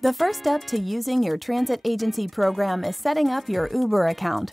The first step to using your transit agency program is setting up your Uber account.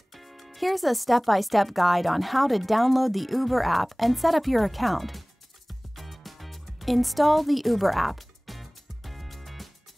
Here's a step-by-step -step guide on how to download the Uber app and set up your account. Install the Uber app.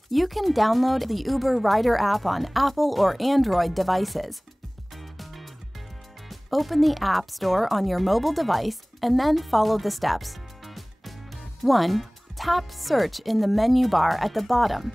You can download the Uber Rider app on Apple or Android devices. Open the App Store on your mobile device and then follow the steps. 1. Tap Search in the menu bar at the bottom.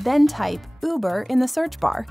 Then type Uber in the search bar.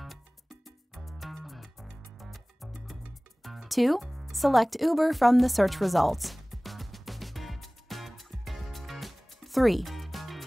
2. Select Uber from the search results. 3.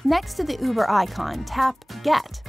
Next to the Uber icon, tap Get.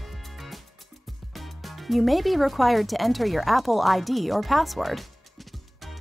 You may be required to enter your Apple ID or password.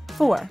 4.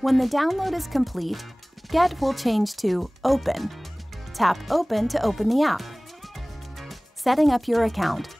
When the download is complete, Get will change to Open. Tap Open to open the app setting up your account.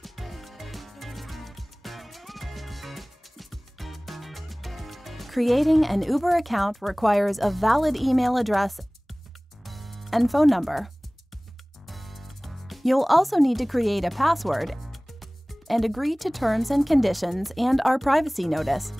Creating an Uber account requires a valid email address and phone number. You'll also need to create a password and agree to terms and conditions and our privacy notice.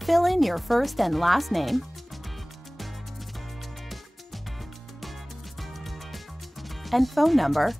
Fill in your first and last name, and phone number.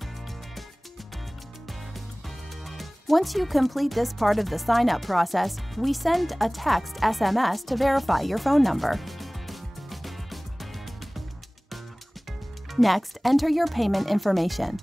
Once you complete this part of the sign-up process, we send a text SMS to verify your phone number. Next, enter your payment information.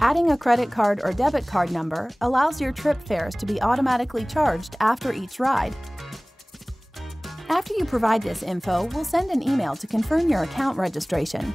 Adding a credit card or debit card number allows your trip fares to be automatically charged after each ride. After you provide this info, we'll send an email to confirm your account registration.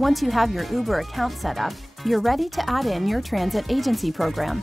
Once you have your Uber account set up, you're ready to add in your transit agency program.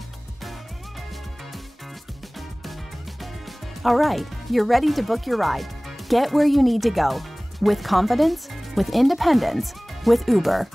All right, you're ready to book your ride. Get where you need to go. With confidence, with independence, with Uber.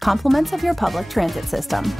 Compliments of your public transit system.